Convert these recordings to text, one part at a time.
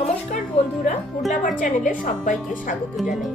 নমস্কার বন্ধুরা ফুডলাভার চ্যানেলে সবাইকে স্বাগত জানাই।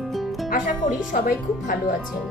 আশা করি সবাই খুব ভালো আছেন।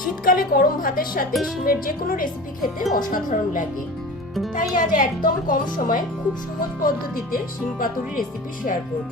শীতকালে গরম ভাতের সাথে শিমের যে কোনো রেসিপি খেতে অসাধারণ লাগে। তাই আজ একদম কম সময় খুব সহজ পদ্ধতিতে শিম পাতুরি রেসিপি শেয়ার করব,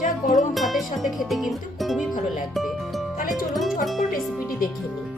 যা গরম ভাতের সাথে খেতে কিন্তু খুবই ভালো লাগবে। তাহলে চলুন ঝটপট রেসিপিটি দেখে নিই।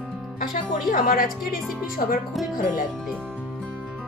আশা করি আমার আজকের রেসিপি সবার খুবই ভালো লাগবে।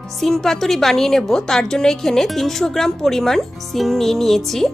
সিম পাতুরি বানিয়ে নেব, তার জন্য এখানে তিনশো গ্রাম পরিমাণ সিম নিয়ে নিয়েছি।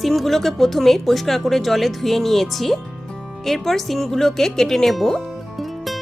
সিমগুলোকে প্রথমে পরিষ্কার করে জলে ধুয়ে নিয়েছি। এরপর সিমগুলোকে কেটে নেব।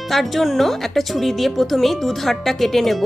তার জন্য একটা ছুরি দিয়ে প্রথমেই দু ধারটা কেটে নেব।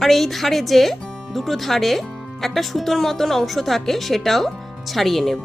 আর এই ধারে যে দুটো ধারে একটা সুতোর মতন অংশ থাকে, সেটাও ছাড়িয়ে নেব।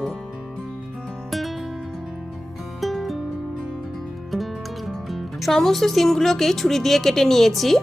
সমস্ত সিমগুলোকে ছুরি দিয়ে কেটে নিয়েছি।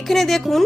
এখানে দেখুন,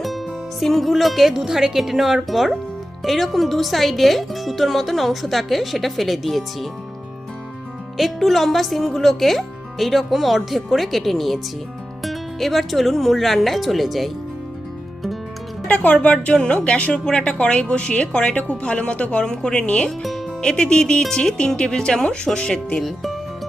সিমগুলোকে দুধারে কেটে নেওয়ার পর এরকম দু সাইডে সুতোর মতন অংশ থাকে সেটা ফেলে দিয়েছি। একটু লম্বা সিমগুলোকে এইরকম অর্ধেক করে কেটে নিয়েছি। এবার চলুন মূল রান্নায় চলে যাই। এটা করবার জন্য গ্যাসের উপর একটা কড়াই বসিয়ে কড়াইটা খুব ভালো মতো গরম করে নিয়ে এতে দিয়ে দিয়েছি তিন টেবিল চামচ সর্ষের তেল।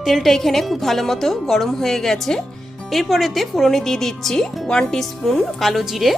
তেলটা এখানে খুব ভালো মতো গরম হয়ে গেছে। এরপর এতে ফোড়নে দিয়ে দিচ্ছি ওয়ান স্পুন কালো জিরে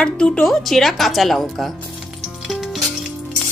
আর দুটো চেরা কাঁচা লঙ্কা।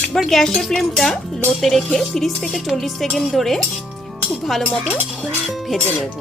এবার গ্যাসের ফ্লেমটা লোতে রেখে তিরিশ থেকে চল্লিশ সেকেন্ড ধরে খুব ভালো মতো ভেজে নেব।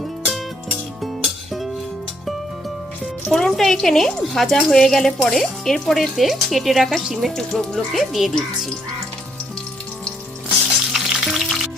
ফোড়নটা এখানে ভাজা হয়ে গেলে পরে এরপর এতে কেটে রাখা সিমের টুকরোগুলোকে দিয়ে দিচ্ছি।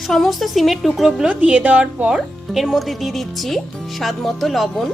সমস্ত সিমের টুকরোগুলো দিয়ে দেওয়ার পর এর মধ্যে দিয়ে দিচ্ছি স্বাদ মতো লবণ।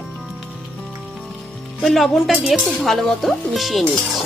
তো লবণটা দিয়ে খুব ভালো মতো মিশিয়ে নিচ্ছি।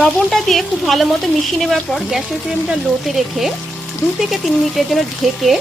লবণটা দিয়ে খুব ভালো মতো মিশিয়ে নেওয়ার পর গ্যাসের ফ্লেমটা লোতে রেখে দু থেকে তিন মিনিটের জন্য ঢেকে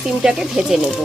সিমটাকে ভেজে নেব।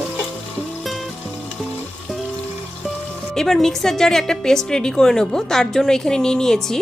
এবার মিক্সার জারে একটা পেস্ট রেডি করে নেব। তার জন্য এখানে নিয়ে নিয়েছি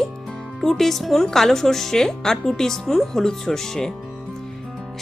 টু স্পুন কালো সর্ষে আর টু স্পুন হলুদ সর্ষে।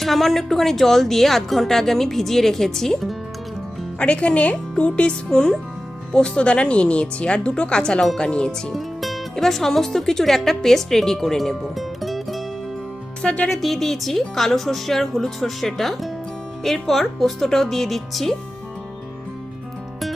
সামান্য একটুখানি জল দিয়ে আধ ঘণ্টা আগে আমি ভিজিয়ে রেখেছি। আর এখানে টু স্পুন পোস্তদানা নিয়ে নিয়েছি আর দুটো কাঁচা লঙ্কা নিয়েছি। এবার সমস্ত কিছুর একটা পেস্ট রেডি করে নেব। মিক্সার জারে দিয়ে দিয়েছি কালো সর্ষে আর হলুদ সর্ষেটা। এরপর পোস্তটাও দিয়ে দিচ্ছি।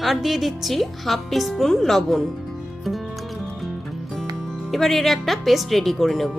আর দিয়ে দিচ্ছি হাফ টিস্পুন লবণ। এবার এর একটা পেস্ট রেডি করে নেব।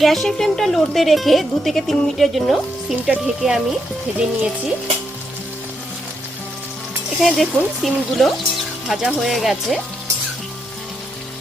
গ্যাসের ফ্লেমটা লড়তে রেখে দু থেকে তিন মিনিটের জন্য সিমটা ঢেকে আমি ভেজে নিয়েছি। এখানে দেখুন সিমগুলো ভাজা হয়ে গেছে।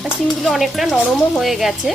আর সিমগুলো অনেকটা নরমও হয়ে গেছে।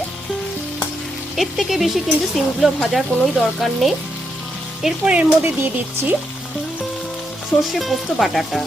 এর থেকে বেশি কিন্তু সিমগুলো ভাজার কোনোই দরকার নেই। এরপর এর মধ্যে দিয়ে দিচ্ছি সর্ষে পোস্ত বাটাটা।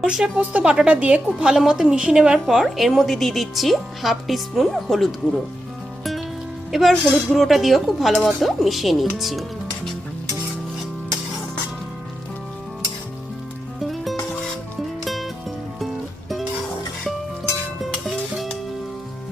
সর্ষে পোস্ত বাটাটা দিয়ে খুব ভালো মতো মিশিয়ে নেওয়ার পর এর মধ্যে দিয়ে দিচ্ছি হাফ টিস্পুন হলুদ গুঁড়ো। এবার হলুদ গুঁড়োটা দিয়েও খুব ভালো মতো মিশিয়ে নিচ্ছি।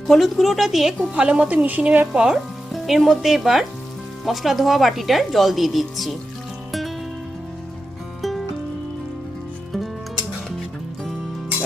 হলুদ গুঁড়োটা দিয়ে খুব ভালো মতো মিশিয়ে নেওয়ার পর এর মধ্যে এবার মশলা ধোয়া বাটিটার জল দিয়ে দিচ্ছি।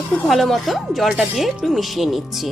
খুব ভালো মতো জলটা দিয়ে একটু মিশিয়ে নিচ্ছি।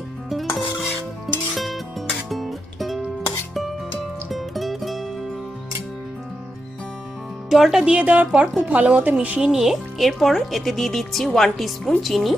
জলটা দিয়ে দেওয়ার পর খুব ভালো মতো মিশিয়ে নিয়ে এরপর এতে দিয়ে দিচ্ছি ওয়ান স্পুন চিনি।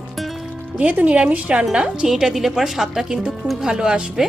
যেহেতু নিরামিষ রান্না, চিনিটা দিলে পরে স্বাদটা কিন্তু খুব ভালো আসবে।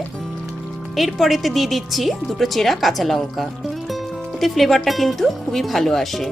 এরপর এতে দিয়ে দিচ্ছি দুটো চেরা কাঁচা লঙ্কা। এতে ফ্লেভারটা কিন্তু খুবই ভালো আসে।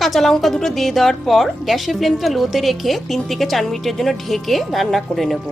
কাঁচা লঙ্কা দুটো দিয়ে দেওয়ার পর গ্যাসের ফ্লেমটা লোতে রেখে তিন থেকে চার মিনিটের জন্য ঢেকে রান্না করে নেব।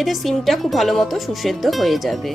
এতে সিমটা খুব ভালো মতো সুসেদ্ধ হয়ে যাবে।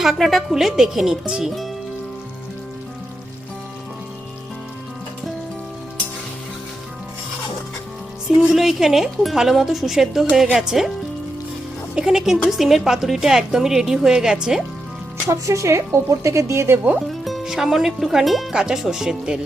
ঢাকনাটা খুলে দেখে নিচ্ছি। সিমগুলো এখানে খুব ভালো মতো সুসেদ্ধ হয়ে গেছে। এখানে কিন্তু সিমের পাতুরিটা একদমই রেডি হয়ে গেছে। সবশেষে ওপর থেকে দিয়ে দেব সামান্য একটুখানি কাঁচা সর্ষের তেল।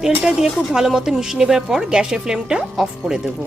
তেলটা দিয়ে খুব ভালো মতো মিশিয়ে নেবার পর গ্যাসের ফ্লেমটা অফ করে দেব।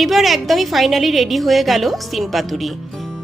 এইবার একদমই ফাইনালি রেডি হয়ে গেল সিম পাতুরি।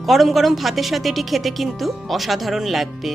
গরম গরম ভাতের সাথে এটি খেতে কিন্তু অসাধারণ লাগবে।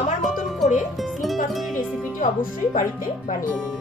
আমার মতন করে সিম পাতুরি রেসিপিটি অবশ্যই বাড়িতে বানিয়ে নিন।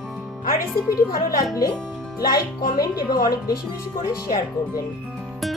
আর রেসিপিটি ভালো লাগলে লাইক কমেন্ট এবং অনেক বেশি বেশি করে শেয়ার করবেন।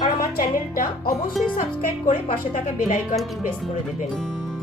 আর আমার চ্যানেলটা অবশ্যই সাবস্ক্রাইব করে পাশে থাকা বেল আইকনটি প্রেস করে দেবেন।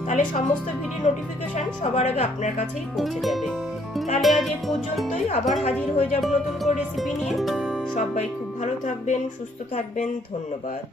তাহলে সমস্ত ভিডিও নোটিফিকেশন সবার আগে আপনার কাছেই পৌঁছে যাবে। তাহলে আজ এ পর্যন্তই, আবার হাজির হয়ে যাব নতুন করে রেসিপি নিয়ে। সবাই খুব ভালো থাকবেন, সুস্থ থাকবেন, ধন্যবাদ।